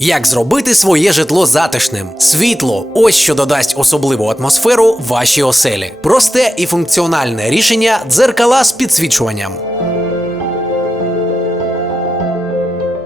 Як зробити своє житло затишним? Світло ось що додасть особливу атмосферу вашій оселі. Просте і функціональне рішення дзеркала з підсвічуванням.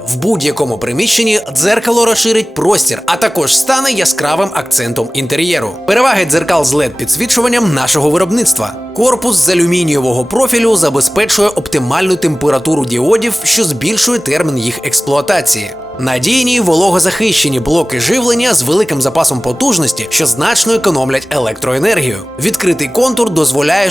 В будь-якому приміщенні дзеркало розширить простір, а також стане яскравим акцентом інтер'єру. Переваги дзеркал з led підсвічуванням нашого виробництва. Корпус з алюмінієвого профілю забезпечує оптимальну температуру діодів, що збільшує термін їх експлуатації. Надійні вологозахищені блоки живлення з великим запасом потужності, що значно економлять електроенергію. Відкритий контур дозволяє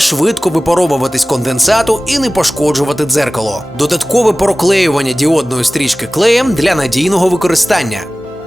швидко випаровуватись конденсату і не пошкоджувати дзеркало. Додаткове проклеювання діодної стрічки клеєм для надійного використання.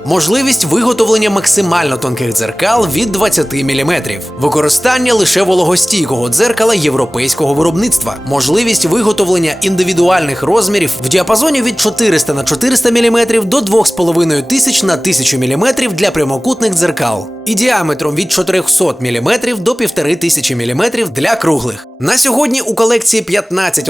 Можливість виготовлення максимально тонких дзеркал від 20 мм. Використання лише вологостійкого дзеркала європейського виробництва. Можливість виготовлення індивідуальних розмірів в діапазоні від 400 на 400 мм до 2500 на 1000 мм для прямокутних дзеркал. І діаметром від 400 мм до 1500 мм для круглих. На сьогодні у колекції 15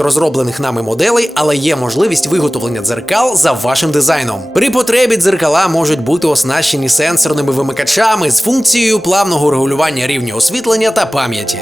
розроблених нами моделей, але є можливість виготовлення дзеркал за вашим дизайном. При потребі дзеркала можуть бути оснащені сенсорними вимикачами з функцією плавного регулювання рівня освітлення та пам'яті.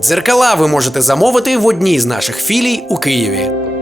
Дзеркала ви можете замовити в одній з наших філій у Києві.